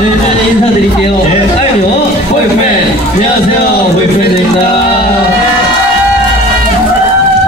네, 이제 인사드릴게요. 네. 아이요, 보이프렌드. 안녕하세요, 보이프렌드입니다.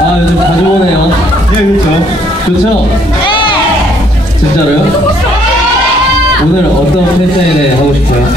아, 요즘 자주 오네요. 네, 그렇죠. 좋죠? 네. 진짜로요? 오늘 어떤 팬사인회 하고 싶어요?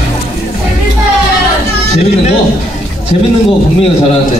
재밌는 거? 재밌는 거 광민이가 잘하는데.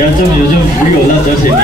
야, 좀 요즘 물이 올랐죠, 재미. 아,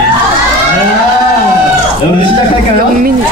여러분 시작할까요? 영민이죠.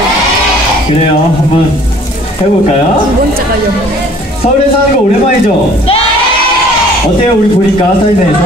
그래요, 한번 해볼까요? 두 번째가 영민. 서울에서 하는 거 오랜만이죠? 네! 어때요, 우리 보니까, 사인회에서?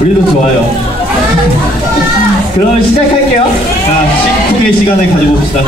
우리도 좋아요. 그럼 시작할게요. 자, 심쿵의 시간을 가져봅시다.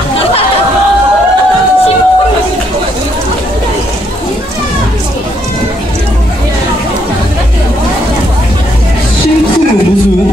무슨?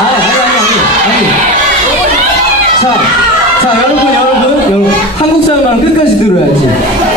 아니, 아니, 아니, 아니, 아니. 자, 자, 여러분, 여러분, 여러분. 한국 사람만 끝까지 들어야지.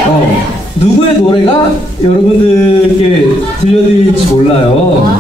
어. 누구의 노래가 여러분들께 들려드릴지 몰라요.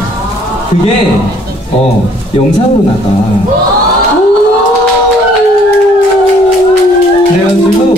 그게, 어, 영상으로 나가. 그래가지고,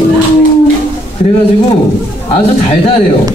그래가지고, 아주 달달해요.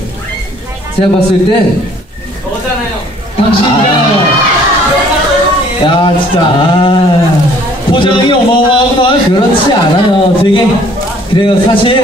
제가 봤을 땐, 당신이잖아요. 야, 진짜. 아. 포장이 어마어마하구나. 그렇지 않아요. 되게 그래요. 사실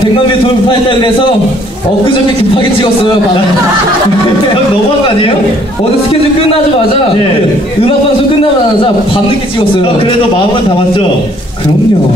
100만 뷰 돌파했다 그래서 엊그저께 급하게 찍었어요. 방금. 형 너무한 거 아니에요? 어제 스케줄 끝나자마자 예. 그 음악 방송 끝나자마자 밤늦게 찍었어요. 형 그래도 마음은 담았죠? 그럼요.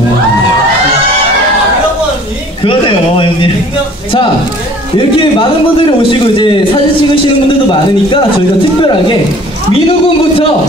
그러네요, 형님. 자 이렇게 많은 분들이 오시고 이제 사진 찍으시는 분들도 많으니까 저희가 특별하게 민우 군부터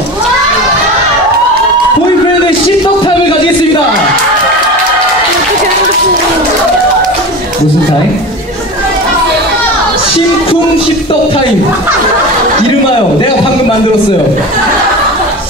보이프렌드의 십덕타임을 가지겠습니다. 무슨 타임? 심쿵 십덕 타임. 이름하여 내가 방금 만들었어요.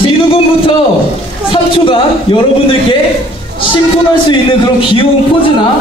민우 군부터 3초간 여러분들께 심쿵할 수 있는 그런 귀여운 포즈나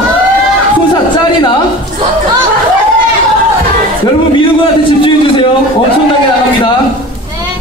포사 짤이나 여러분 민우 군한테 집중해 주세요. 엄청나게 나갑니다.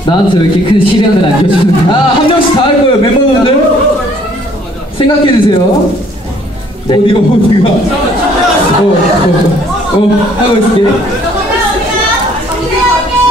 나한테 왜 이렇게 큰 시련을 안겨주는 아, 한 명씩 다 할 거예요, 멤버분들. 생각해 주세요. 어디가, 어디가. 어, 어, 어, 하고 있을게.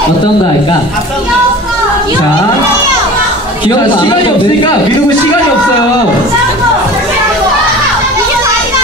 어떤 거 할까? 자, 귀여워. 시간이 없으니까 민우 군 시간이 없어요.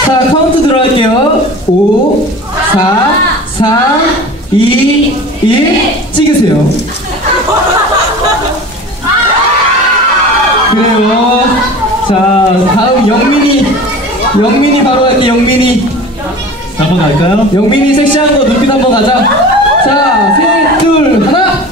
자, 카운트 들어갈게요. 5, 4, 3, 2, 1, 찍으세요. 그래요. 자, 다음 영민이. 영민이 바로 할게, 영민이. 한번 갈까요? 영민이 섹시한 거 눈빛 한번 가자. 자, 셋, 둘, 하나.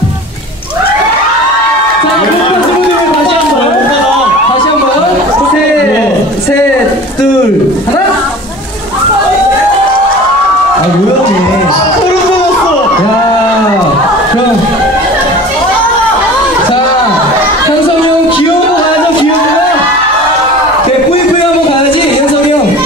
자, 눈빛 친구들 다시 한 번. 다시 한 번. 셋, 셋, 둘, 하나. 아, 니 소름 돋았어! 야, 그럼. 자, 현성이 형 귀여운 거 가야죠, 귀여운 거. 네, 뿌이뿌이 한번 가야지, 현성이 형.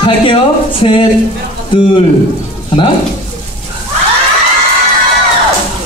갈게요. 셋, 둘, 하나.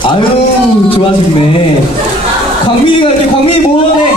아유, 좋아 죽네. 광민이 갈게, 광민이 뭐하네.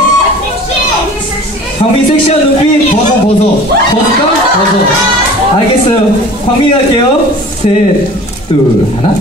광민이 섹시한 눈빛. 벗어, 벗어. 벗을까? 벗어. 알겠어요. 광민이 갈게요. 셋, 둘, 하나.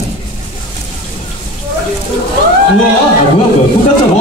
우와, 아, 뭐야, 뭐야. 똑같잖아.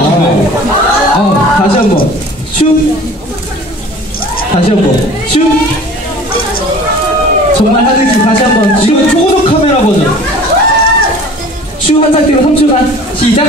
아, 다시 한 번. 슛. 다시 한 번. 슛. 정말 하듯이 다시 한 번. 지금 초고속 카메라 버전. 슛한 상태로 3초간 시작.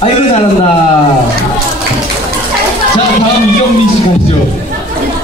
아이고 잘한다. 자, 다음 이 광민 씨 가시죠.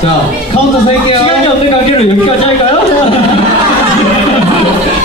자 카운트 셀게요. 시간이 없는 관계로 여기까지 할까요?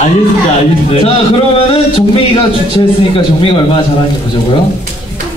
알겠습니다, 알겠습니다. 자 그러면은 정민이가 주최했으니까 정민이가 얼마나 잘하는지 보자고요.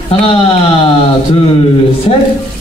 하나 둘 셋.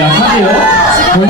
야, 사세요? 너무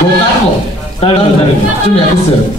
뭐 다른 거. 다른 거, 다른 거. 좀 약했어요.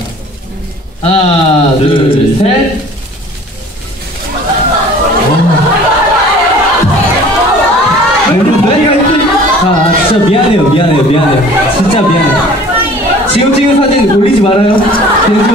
하나 둘, 둘 셋. 모르는데? 아 진짜 미안해요 미안해요 미안해요 진짜 미안해요 지금 찍은 사진 올리지 말아요 댄스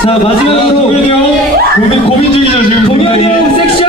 아자 마지막으로 동현이 형, 고민, 고민 중이죠, 지금. 동현이 형 섹시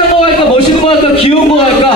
할까? 귀여운 거 할까?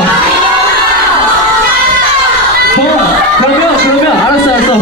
어, 그러면, 그러면, 알았어, 알았어.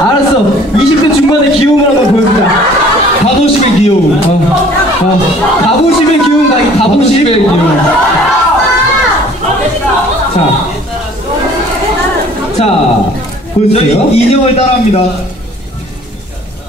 알았어. 20대 중반의 귀여움을 한번 보여주자. 가보심의 귀여움. 어, 어. 가보심의 기운 가기 가보심의 기운. 자, 자, 보여주세요. 저희 인형을 따라합니다.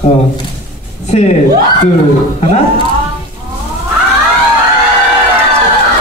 어, 셋, 둘, 하나.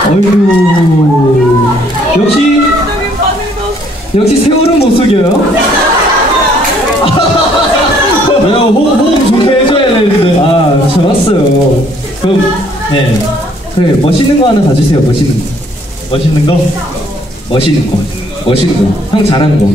어이구, 역시 역시 세월은 못 속여요. 내가 호흡, 호흡 좋게 해줘야 되는데. 아, 좋았어요. 그럼 네. 그래 멋있는 거 하나 가주세요. 멋있는 거. 멋있는 거? 멋있는 거. 멋있는 거. 형 잘하는 거.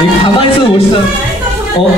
여기 가만히 있어도 멋있다. 어?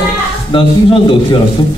나 숨쉬었는데 어떻게 알았어?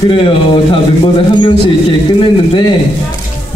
그래요. 다 멤버들 한 명씩 이렇게 끝냈는데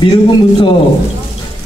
민우 군부터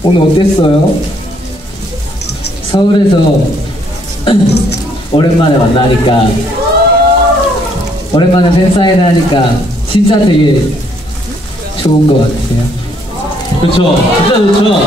오늘 어땠어요? 서울에서 오랜만에 만나니까 오랜만에 팬사인 하니까 진짜 되게 좋은 것 같아요. 그쵸. 진짜 좋죠.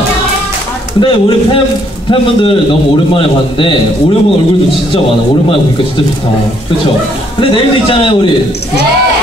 근데 우리 팬, 팬분들 너무 오랜만에 봤는데 본 얼굴도 진짜 많아. 오랜만에 보니까 진짜 좋다. 그쵸. 근데 내일도 있잖아요 우리.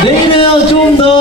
내일은 좀더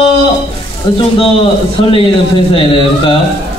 좀 더 설레이는 팬사인 해볼까요?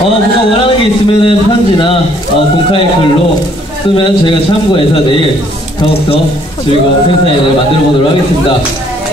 어 뭔가 원하는 게 있으면은 편지나 어, 공카의 글로 쓰면 저희가 참고해서 내일 더욱더 즐거운 팬사인을 만들어 보도록 하겠습니다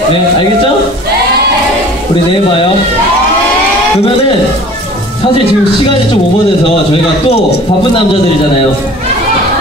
네 알겠죠? 우리 내일 봐요 그러면은 사실 지금 시간이 좀 오버돼서 저희가 또 바쁜 남자들이잖아요.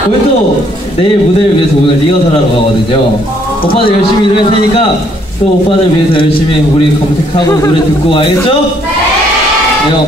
우리 또 내일 무대를 위해서 오늘 리허설하러 가거든요. 오빠들 열심히 일할 테니까 또 오빠들 위해서 열심히 우리 검색하고 노래 듣고 알겠죠? 네.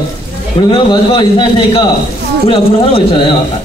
우리 그럼 마지막으로 인사할 테니까 우리 앞으로 하는 거 있잖아요. 아,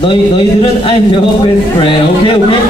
너희 너희들은 I'm your best friend. 오케이 오케이.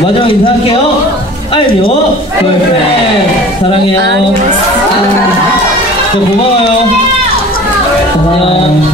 마지막 인사할게요. I'm your boyfriend. 사랑해요. 네, 고마워요. 안녕.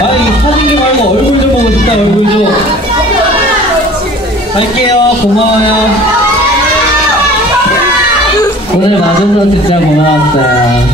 아, 이 사진기 말고 얼굴 좀 보고 싶다, 얼굴 좀. 갈게요. 고마워요. 오늘 와줘서 진짜 고마웠어요.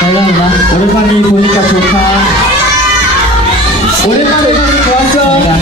잘났나? 오랜만에 보니까 좋다. 오랜만에 보니까 좋았어.